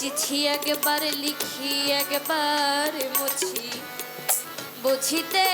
চিঠি একবার লিখি একবার মুছি। বুঝিতে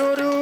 শুরু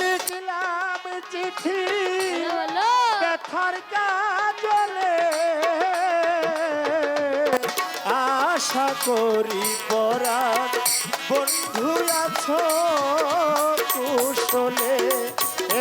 লিখলাম চিঠি। ব্যথার কাজলে। আশা করি পরাণ বন্ধু আছো কুশলে।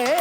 এ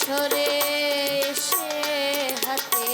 সরে সে হাতে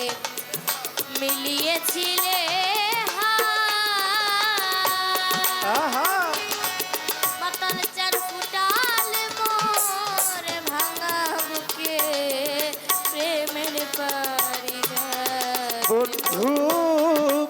মিলিয়েছিলে বন্ধু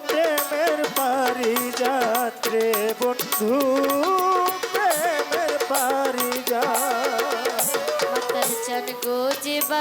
প্রেমের পারি যাত্রে বন্ধু।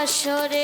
হাসরে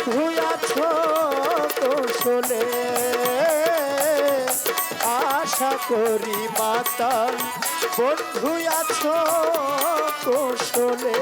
ভুয়াছ তো শোনে আশা করি মাতাল বন্ধু আছ তো শোনে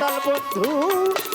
মাতাল বন্ধু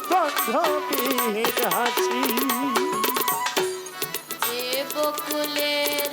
গন্ধবিহীন হাসি। বকুলের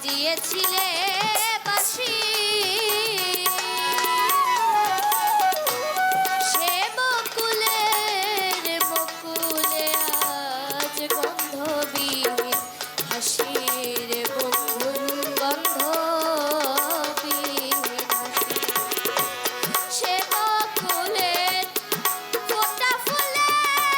সাজিয়েছিলে।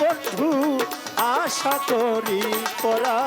বন্ধু আশা করি পড়া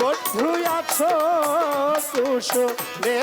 বন্ধু আছো তুষো রে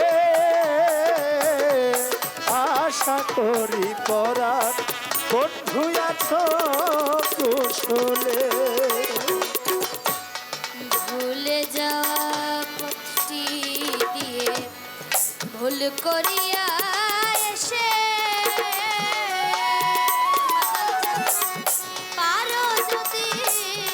আশা করি পড়া বন্ধু আছো কুশলে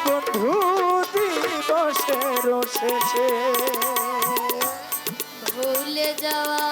বন্ধু দিবসে রসেছে ভুলে যাওয়া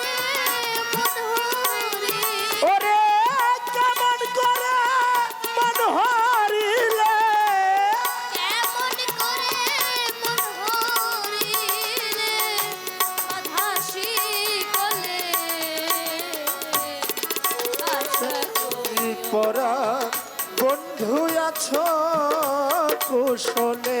শোনে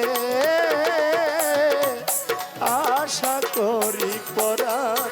আশা করি পরাণ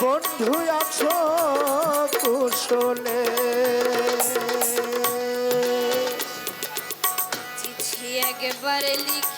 বন্ধু আছো কুশলে। একবার লিখে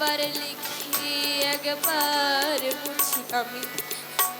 একবার লিখি একবার বুঝি আমি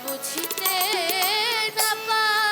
বুঝিতে না পাই